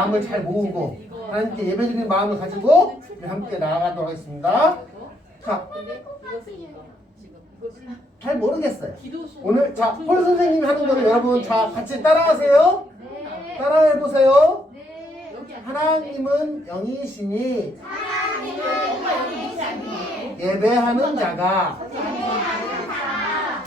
마음을 잘 모으고 하나님께 예배드리는 마음을 가지고 우리 함께 나아가도록 하겠습니다. 자, 잘 모르겠어요. 오늘 자, 폴 선생님이 하는 거를 여러분 자 같이 따라하세요. 따라해 보세요. 하나님은 영이시니 예배하는 자가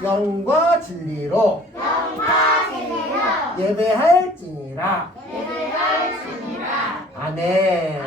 영과 진리로 예배할지니라. 아멘.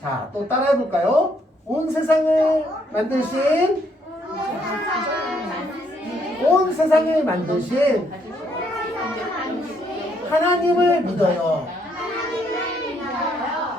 자, 또 따라 해 볼까요? 온 세상을 만드신 온 세상을 만드신 하나님을 믿어요.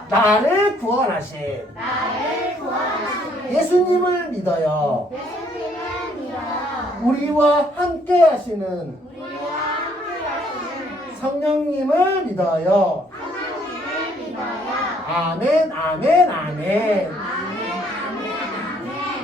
나를 구원하신 예수님을 믿어요. 우리와 함께 하시는 성령님을 믿어요. 아멘, 아멘, 아멘.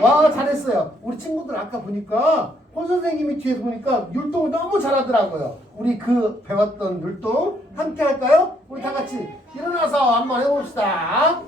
와, 잘했어요. 우리 친구들 아까 보니까 폰 선생님이 뒤에서 보니까 율동을 너무 잘하더라고요. 우리 그 배웠던 율동 함께 할까요? 우리 다 같이 일어나서 한번 해봅시다.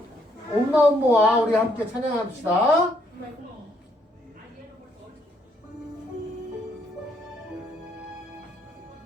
엄마 엄마와 우리 함께 찬양합시다.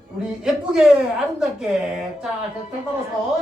우리 예쁘게 아름답게 자, 잘 걸어서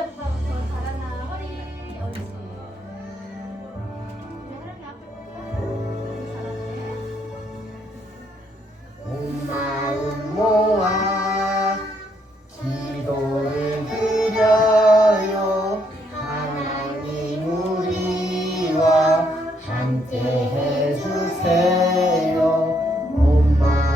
온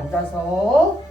앉아서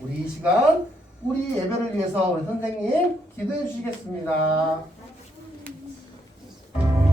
우리 이 시간 우리 예배를 위해서 우리 선생님 기도해 주시겠습니다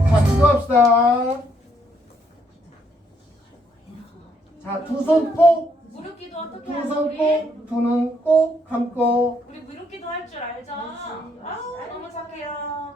자 기도합시다 자 두 손 꼭 무릎 기도 어떻게 두 하죠 손 우리? 꼭, 두 눈 꼭 감고 우리 무릎 기도 할 줄 알죠? 아우 너무 착해요.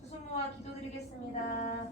수수모아 기도드리겠습니다.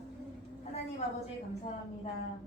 하나님 아버지 감사합니다.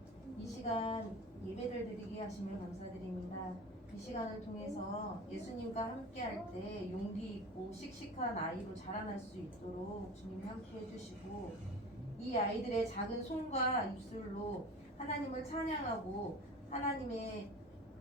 이 시간 예배를 드리게 하시며 감사드립니다. 이 시간을 통해서 예수님과 함께 할 때 용기 있고 씩씩한 아이로 자라날 수 있도록 주님이 함께 해 주시고 이 아이들의 작은 손과 입술로 하나님을 찬양하고 하나님의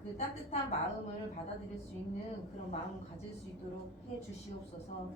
그 따뜻한 마음을 받아들일 수 있는 그런 마음을 가질 수 있도록 해 주시옵소서.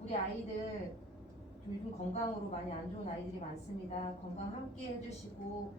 우리 아이들 요즘 건강으로 많이 안 좋은 아이들이 많습니다. 건강 함께 해주시고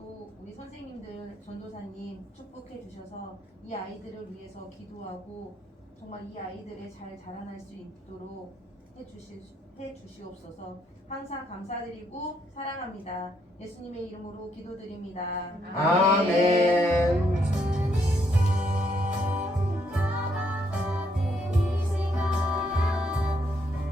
또 우리 선생님들 전도사님 축복해 주셔서 이 아이들을 위해서 기도하고 정말 이 아이들의 잘 자라날 수 있도록 해 주시 해 주시옵소서. 항상 감사드리고 사랑합니다. 예수님의 이름으로 기도드립니다. 아멘 자,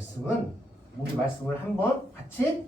말씀은 우리 말씀을 한번 같이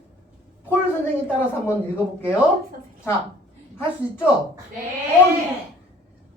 폴 선생님 따라서 한번 읽어볼게요. 자, 할 수 있죠? 네.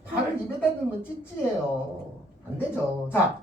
발을 입에다 넣으면 찌찌해요. 안 되죠. 자,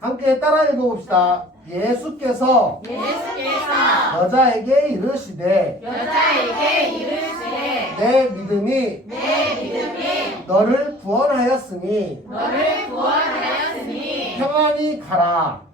함께 따라 읽어봅시다. 예수께서 예수께서 여자에게 이르시되 여자에게 이르시되 내 믿음이 내 믿음이 너를 구원하였으니 너를 구원하였으니 평안히 가라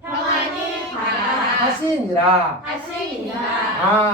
평안히 가라 하시니라. 하시니라.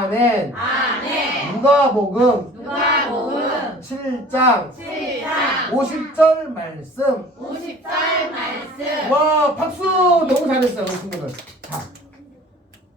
아멘. 아멘. 누가복음? 누가복음? 7장. 7장. 50절 말씀. 50절 말씀. 와 박수! 너무 잘했어요 우리 친구들. 자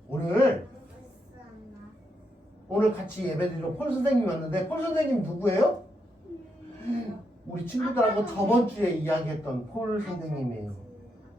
오늘 오늘 같이 예배드리러 폴 선생님이 왔는데 폴 선생님 누구예요? 우리 친구들하고 저번 주에 이야기했던 폴 선생님이에요.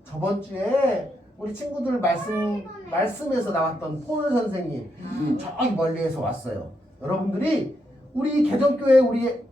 저번 주에 우리 친구들 말씀 말씀에서 나왔던 폴 선생님 저기 멀리에서 왔어요 여러분들이 우리 개정교회 우리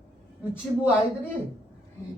유치부 아이들이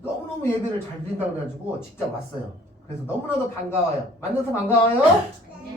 너무너무 예배를 잘 드린다고 그래가지고 직접 왔어요. 그래서 너무나도 반가워요. 만나서 반가워요?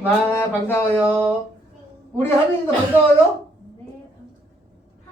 마 반가워요. 우리 하민이도 반가워요?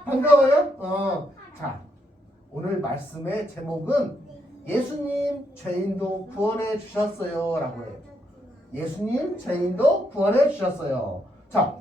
반가워요? 어. 자, 오늘 말씀의 제목은 예수님 죄인도 구원해 주셨어요. 라고 해요. 예수님 죄인도 구원해 주셨어요. 자,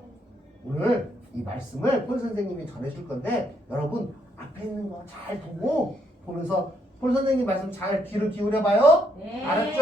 오늘 이 말씀을 폴 선생님이 전해줄 건데 여러분 앞에 있는 거 잘 보고 보면서 폴 선생님 말씀 잘 귀를 기울여 봐요. 네. 알았죠?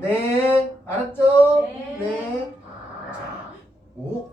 네. 알았죠? 네. 네. 자, 오.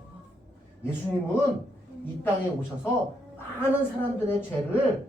예수님은 이 땅에 오셔서 많은 사람들의 죄를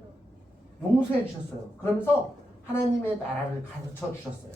용서해 주셨어요. 그러면서 하나님의 나라를 가르쳐 주셨어요.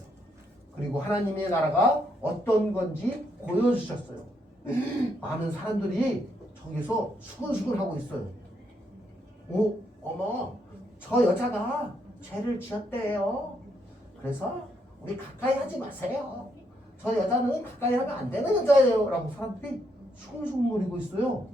그리고 하나님의 나라가 어떤 건지 보여주셨어요. 많은 사람들이 저기서 수근수근 하고 있어요. 오, 어머, 저 여자가 죄를 지었대요. 그래서 우리 가까이 하지 마세요. 저 여자는 가까이 하면 안 되는 여자예요. 라고 사람들이 수근수근거리고 있어요.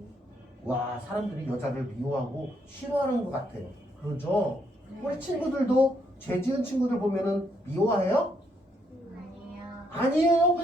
와, 사람들이 여자를 미워하고 싫어하는 것 같아요. 그러죠? 우리 친구들도 죄 지은 친구들 보면은 미워해요? 아니에요.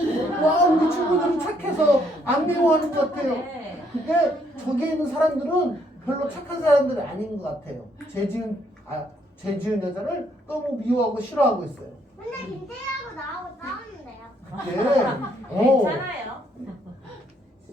와, 우리 친구들은 착해서 안 미워하는 것 같아요. 네. 근데 저기에 있는 사람들은 별로 착한 사람들이 아닌 것 같아요. 죄 지은, 아, 죄 지은 여자를 너무 미워하고 싫어하고 있어요. 근데 김태희하고 나하고 싸웠는데요. 그때, 어, 괜찮아요.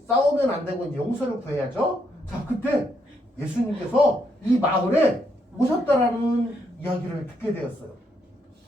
싸우면 안 되고 이제 용서를 구해야죠. 자, 그때 예수님께서 이 마을에 오셨다라는 이야기를 듣게 되었어요.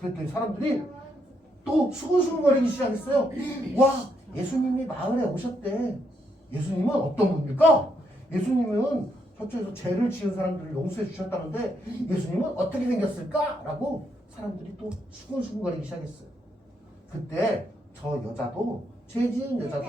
그랬더니 사람들이 또 수근수근거리기 시작했어요. 와, 예수님이 마을에 오셨대. 예수님은 어떤 분입니까? 예수님은 저쪽에서 죄를 지은 사람들을 용서해 주셨다는데 예수님은 어떻게 생겼을까? 라고 사람들이 또 수근수근거리기 시작했어요. 그때 저 여자도 죄 지은 여자도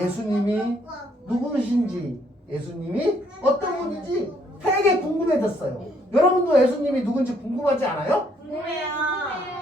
예수님이 누구신지 예수님이 어떤 분인지 되게 궁금해졌어요. 여러분도 예수님이 누군지 궁금하지 않아요? 궁금해요.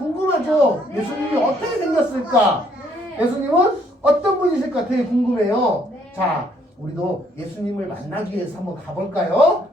궁금하죠? 예수님이 어떻게 생겼을까? 예수님은 어떤 분이실까 되게 궁금해요. 자, 우리도 예수님을 만나기 위해서 한번 가볼까요?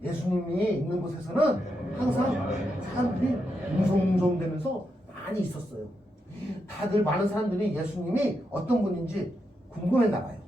예수님이 있는 곳에서는 항상 사람들이 웅성웅성대면서 많이 있었어요. 다들 많은 사람들이 예수님이 어떤 분인지 궁금했나 봐요.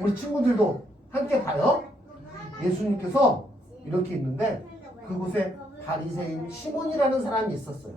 우리 친구들도 함께 봐요. 예수님께서 이렇게 있는데 그곳에 바리새인 시몬이라는 사람이 있었어요.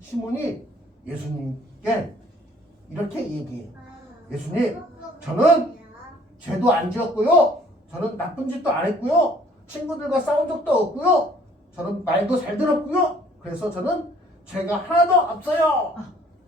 시몬이 예수님께 이렇게 얘기해요. 예수님, 저는 죄도 안 지었고요. 저는 나쁜 짓도 안 했고요. 친구들과 싸운 적도 없고요. 저는 말도 잘 들었고요. 그래서 저는 죄가 하나도 없어요.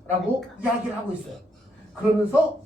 라고 이야기를 하고 있어요. 그러면서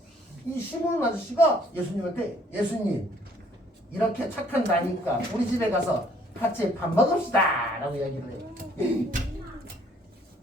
이 시몬 아저씨가 예수님한테 예수님 이렇게 착한 나니까 우리 집에 가서 같이 밥 먹읍시다 라고 이야기를 해요.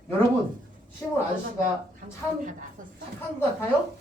여러분 시몬 아저씨가 참 착한 것 같아요?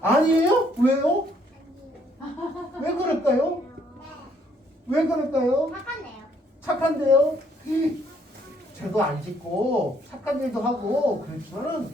아니에요? 왜요? 왜 그럴까요? 왜 그럴까요? 착하네요. 착한데요? 죄도 안 짓고 착한 일도 하고 그렇지만은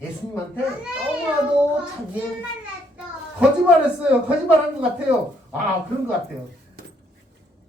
예수님한테 너무나도 자기 만났어. 거짓말했어요. 거짓말한 것 같아요. 아 그런 것 같아요.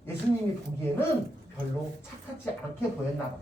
예수님이 보기에는 별로 착하지 않게 보였나 봐요.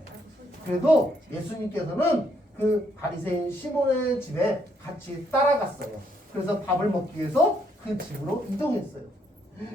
그래도 예수님께서는 그 바리새인 시몬의 집에 같이 따라갔어요. 그래서 밥을 먹기 위해서 그 집으로 이동했어요.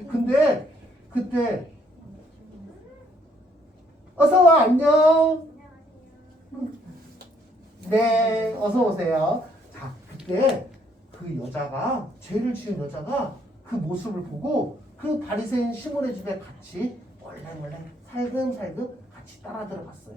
근데 그때 어서 와 안녕. 네, 어서 오세요. 자, 그때 그 여자가 죄를 지은 여자가 그 모습을 보고 그 바리새인 시몬의 집에 같이 몰래 몰래 살금살금 같이 따라 들어갔어요.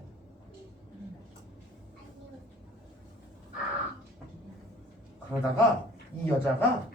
그러다가 이 여자가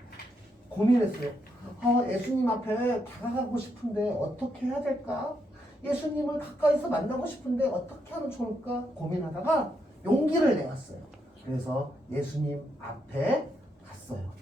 고민했어요. 아, 예수님 앞에 다가가고 싶은데 어떻게 해야 될까? 예수님을 가까이서 만나고 싶은데 어떻게 하면 좋을까? 고민하다가 용기를 내었어요. 그래서 예수님 앞에 갔어요.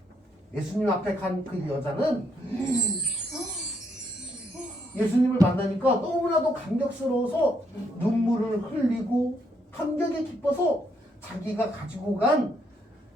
예수님 앞에 간 그 여자는 예수님을 만나니까 너무나도 감격스러워서 눈물을 흘리고 감격에 기뻐서 자기가 가지고 간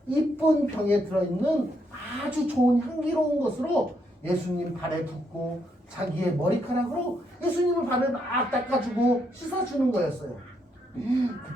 이쁜 병에 들어있는 아주 좋은 향기로운 것으로 예수님 발에 붓고 자기의 머리카락으로 예수님을 발을 막 닦아주고 씻어주는 거였어요.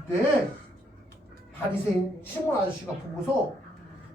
그때 바리새인 시몬 아저씨가 보고서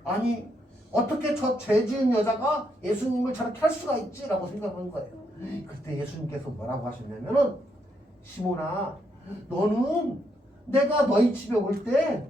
아니 어떻게 저 죄 지은 여자가 예수님을 저렇게 할 수가 있지라고 생각한 거예요. 그때 예수님께서 뭐라고 하셨냐면은 시몬아 너는 내가 너희 집에 올 때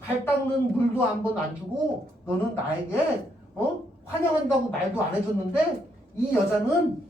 발 닦는 물도 한 번 안 주고 너는 나에게 어? 환영한다고 말도 안 해줬는데 이 여자는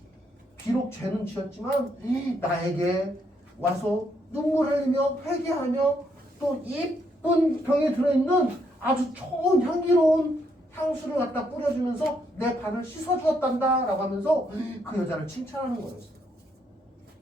비록 죄는 지었지만 나에게 와서 눈물 흘리며 회개하며 또 이쁜 병에 들어있는 아주 좋은 향기로운 향수를 갖다 뿌려주면서 내 발을 씻어주었단다 라고 하면서 그 여자를 칭찬하는 거였어요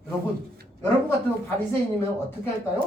여러분 여러분 같은 바리새인이면 어떻게 할까요?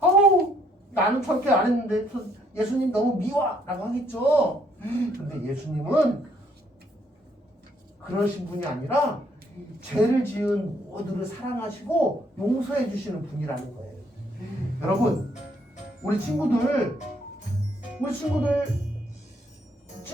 아우 나는 저렇게 안 했는데 저 예수님 너무 미워 라고 하겠죠 근데 예수님은 그러신 분이 아니라 죄를 지은 모두를 사랑하시고 용서해 주시는 분이라는 거예요. 여러분, 우리 친구들, 우리 친구들,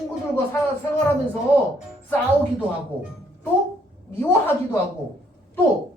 친구들과 사- 생활하면서 싸우기도 하고, 또 미워하기도 하고, 또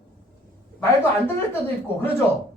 말도 안 들릴 때도 있고, 그러죠?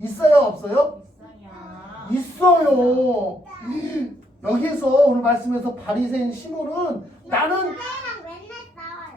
있어요, 없어요? 있어요. 여기에서 오늘 말씀에서 바리새인 시몬은 나는.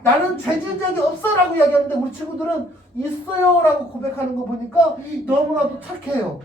나는 죄진 적이 없어라고 이야기하는데 우리 친구들은 있어요라고 고백하는 거 보니까 너무나도 착해요.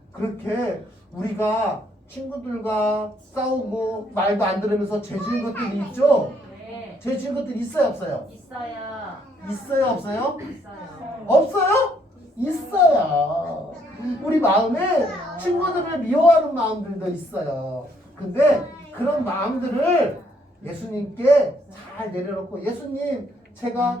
그렇게 우리가 친구들과 싸우고 말도 안 들으면서 죄진 것들이 있죠. 네. 죄진 것들이 있어요, 없어요? 있어요. 있어요, 없어요? 있어요. 없어요? 있어요. 우리 마음에 친구들을 미워하는 마음들도 있어요. 근데 그런 마음들을 예수님께 잘 내려놓고 예수님 제가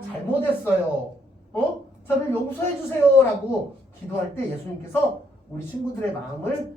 잘못했어요. 어? 저를 용서해 주세요라고 기도할 때 예수님께서 우리 친구들의 마음을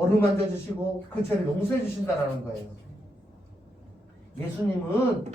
어루만져 주시고 그 죄를 용서해 주신다라는 거예요. 예수님은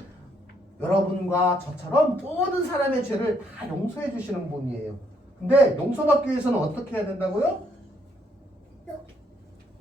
여러분과 저처럼 모든 사람의 죄를 다 용서해 주시는 분이에요. 근데 용서받기 위해서는 어떻게 해야 된다고요?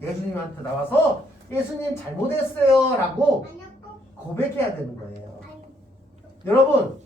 예수님한테 나와서 예수님 잘못했어요 라고 고백해야 되는 거예요. 여러분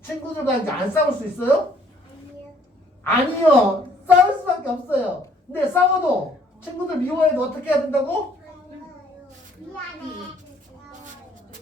친구들과 이제 안 싸울 수 있어요? 아니요. 싸울 수밖에 없어요. 근데 싸워도 친구들 미워해도 어떻게 해야 된다고?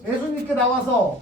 예수님께 나와서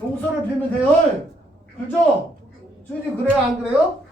용서를 빌면 돼요. 그죠? 주님 그래요 안 그래요?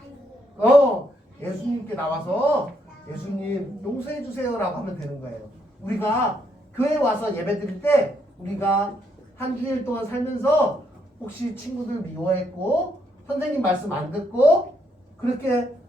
어 예수님께 나와서 예수님 용서해 주세요라고 하면 되는 거예요. 우리가 교회 와서 예배 드릴 때 우리가 한 주일 동안 살면서 혹시 친구들 미워했고 선생님 말씀 안 듣고 그렇게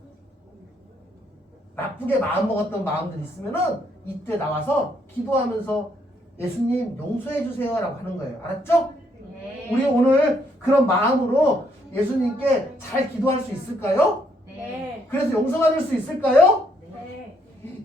나쁘게 마음 먹었던 마음들 있으면은 이때 나와서 기도하면서 예수님 용서해 주세요라고 하는 거예요. 알았죠? 네. 우리 오늘 그런 마음으로 예수님께 잘 기도할 수 있을까요? 네. 그래서 용서받을 수 있을까요? 네.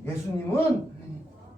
예수님은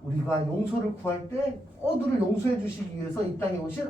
우리가 용서를 구할 때 어들을 용서해 주시기 위해서 이 땅에 오신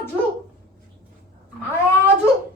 아주 아주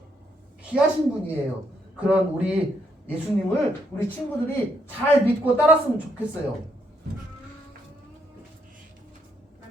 귀하신 분이에요. 그런 우리 예수님을 우리 친구들이 잘 믿고 따랐으면 좋겠어요.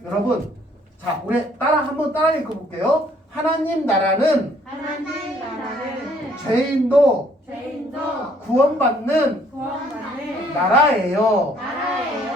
여러분, 자, 우리 따라 한번 따라 읽어볼게요. 하나님 나라는 하나님 나라는 죄인도 죄인도 구원받는 구원받는 나라예요. 나라예요.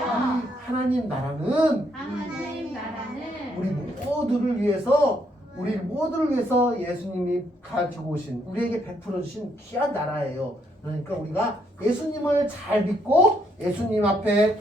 하나님 나라는 하나님 나라는 우리 모두를 위해서 우리 모두를 위해서 예수님이 가지고 오신 우리에게 베풀어 주신 귀한 나라예요. 그러니까 우리가 예수님을 잘 믿고 예수님 앞에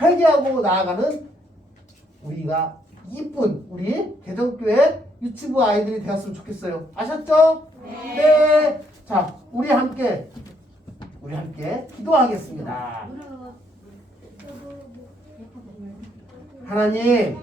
회개하고 나아가는 우리가 이쁜 우리 개정교회 유치부 아이들이 되었으면 좋겠어요. 아셨죠? 네. 자, 우리 함께 우리 함께 기도하겠습니다. 하나님,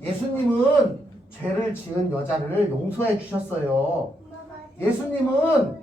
예수님은 죄를 지은 여자를 용서해 주셨어요. 예수님은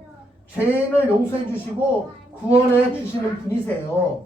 죄인을 용서해 주시고 구원해 주시는 분이세요.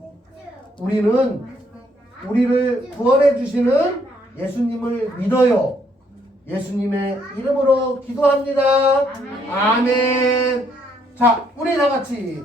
우리는 우리를 구원해 주시는 예수님을 믿어요. 예수님의 이름으로 기도합니다. 아멘. 자, 우리 다 같이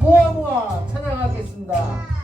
모아 모아 찬양하겠습니다.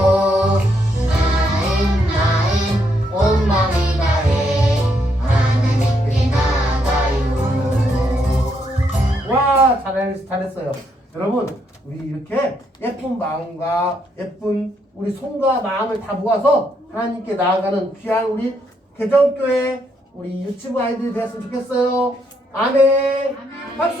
와 잘했, 잘했어요. 여러분 우리 이렇게 예쁜 마음과 예쁜 우리 손과 마음을 다 모아서 하나님께 나아가는 귀한 우리 개정교회 우리 유치부 아이들이 되었으면 좋겠어요. 아멘. 박수!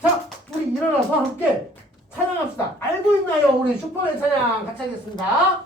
자 우리 일어나서 함께 찬양합시다. 알고 있나요? 우리 슈퍼맨 찬양 같이 하겠습니다.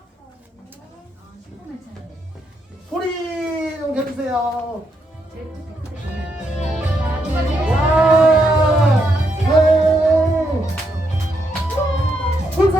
소리 좀 켜주세요. 와,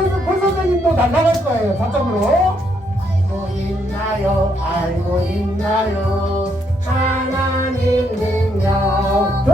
선생, 폴 선생님도 날아갈 거예요, 저쪽으로. 알고 있나요, 알고 있나요, 하나님 능력.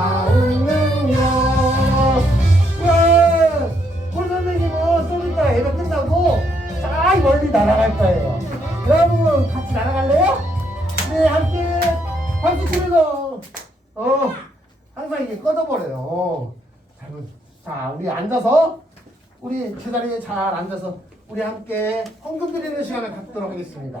잘 앉아서 우리 함께 헌금 드리는 시간을 갖도록 하겠습니다.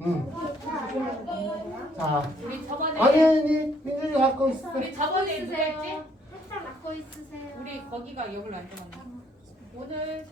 음. 자, 우리 저번에 아니 아니 민준이 갖고 있어. 우리 저번에 누가. 했지? 살짝 맡고 있으세요. 우리 거기가 여기로 앉아갔나? 오늘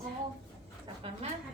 어 잠깐만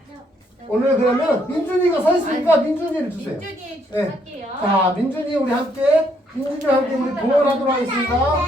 오늘 그러면 민준이가 서 있으니까 민준이를 주세요. 민준이 네. 할게요. 자, 민준이 우리 함께 민준이와 함께 우리 동원하도록 하겠습니다.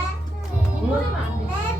이거는 안 돼.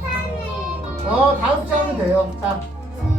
어, 다음 주에 하면 돼요. 자,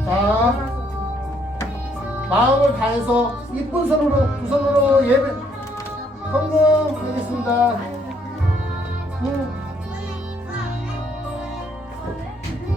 자, 마음을 다해서 이쁜 손으로 두 손으로 예배 헌금 하겠습니다. 음.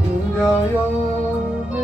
드려요 내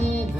일을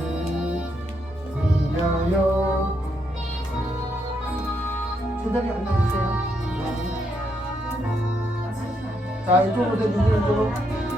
드려요 제자리에 앉아주세요. 자, 이쪽으로 돼, 민준이 이쪽으로.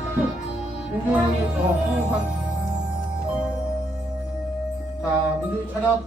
민준이, 어, 홍판. 자, 민준이 차렷.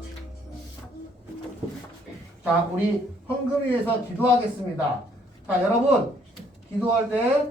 자, 우리 헌금을 위해서 기도하겠습니다. 자, 여러분, 기도할 때,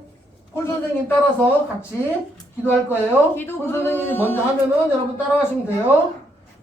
폴 선생님 따라서 같이 기도할 거예요. 기도 폴 굿. 선생님이 먼저 하면은 여러분 따라하시면 돼요.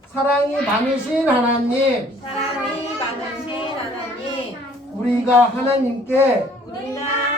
사랑이 많으신 하나님, 사랑이 많으신 하나님, 우리가 하나님께 우리가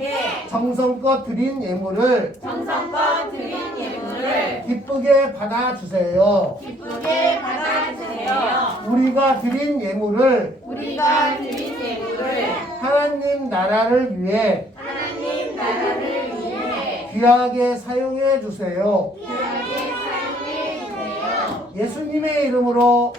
하나님께 정성껏 드린 예물을 정성껏 드린 예물을 기쁘게 받아주세요. 기쁘게 받아주세요. 우리가 드린 예물을 우리가 드린 예물을 하나님 나라를 위해 하나님 나라를 위해 귀하게 사용해 주세요. 귀하게 사용해 주세요. 예수님의 이름으로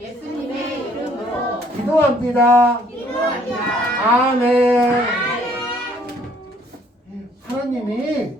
예수님의 이름으로 기도합니다. 기도합니다. 아멘. 하나님이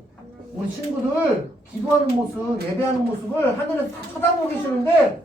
우리 친구들 기도하는 모습, 예배하는 모습을 하늘에서 다 쳐다보고 계시는데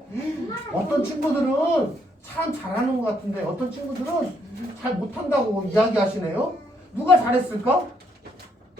어떤 친구들은 참 잘하는 것 같은데 어떤 친구들은 잘 못한다고 이야기하시네요. 누가 잘했을까?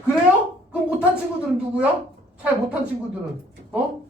그래요? 그럼 못한 친구들은 누구야? 잘 못한 친구들은 어?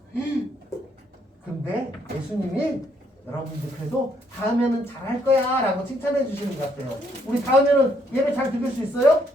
근데 예수님이 여러분들 그래도 다음에는 잘할 거야 라고 칭찬해 주시는 것 같아요. 우리 다음에는 예배 잘 드릴 수 있어요?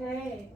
네.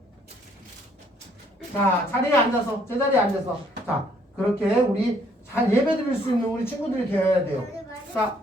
자, 자리에 앉아서, 제자리에 앉아서. 자, 그렇게 우리 잘 예배 드릴 수 있는 우리 친구들이 되어야 돼요. 자,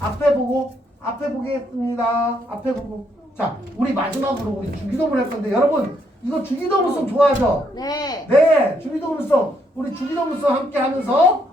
앞에 보고, 앞에 보겠습니다. 앞에 보고. 자, 우리 마지막으로 우리 주기도문 할 건데, 여러분, 이거 주기도문송 좋아하죠? 네. 네, 주기도문송. 우리 주기도문송 함께 하면서,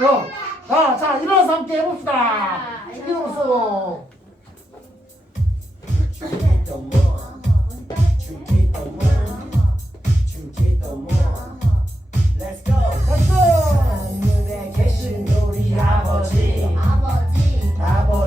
어, 자, 자, 일어나서 함께 해봅시다. 주기도문송.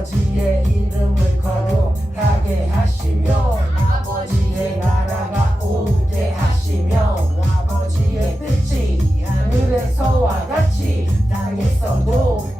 아버지의 이름을 거룩하게 하시며 아버지의 나라가 오게 하시며 아버지의 뜻이 하늘에서와 같이 땅에서도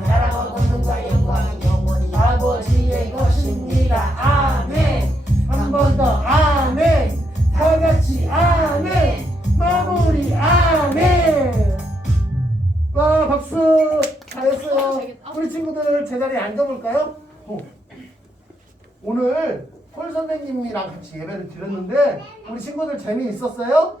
드렸는데 우리 친구들 재미있었어요?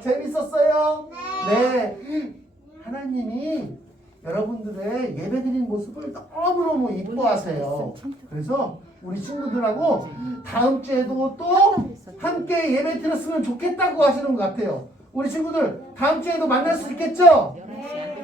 재밌었어요? 네 하나님이 여러분들의 예배드린 모습을 너무너무 이뻐하세요 그래서 우리 친구들하고 다음 주에도 또 함께 예배 드렸으면 좋겠다고 하시는 것 같아요 우리 친구들 다음 주에도 만날 수 있겠죠?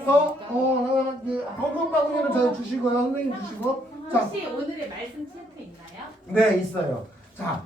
어, 어, 어, 그 헌금 바구니는 저 주시고요, 선생님 주시고. 자, 혹시 오늘의 말씀 체크 있나요? 네 있어요. 자,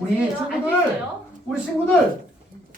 우리. 친구들. 우리 친구들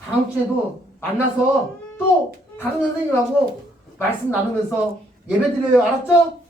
다음 주에도 만나서 또 다른 선생님하고 말씀 나누면서 예배 드려요, 알았죠?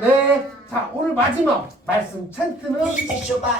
네. 자, 오늘 마지막 말씀 챈트는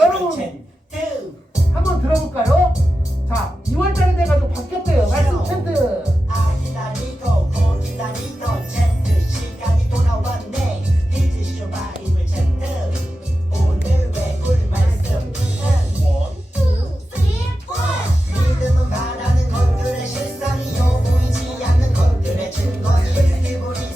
여러분 한번 들어볼까요? 자, 2월달이 돼가지고 바뀌었대요. 말씀 챈트. 아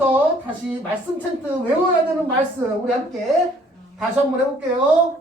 지금부터 다시 말씀 챈트 외워야 되는 말씀 우리 함께 다시 한번 해볼게요.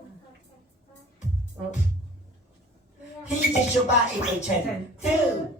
어. He is your Bible chant. Two.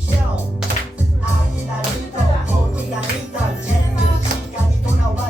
Show. 아니다, 리더, 어디야, 리더, 쟤는 시간이 돌아와.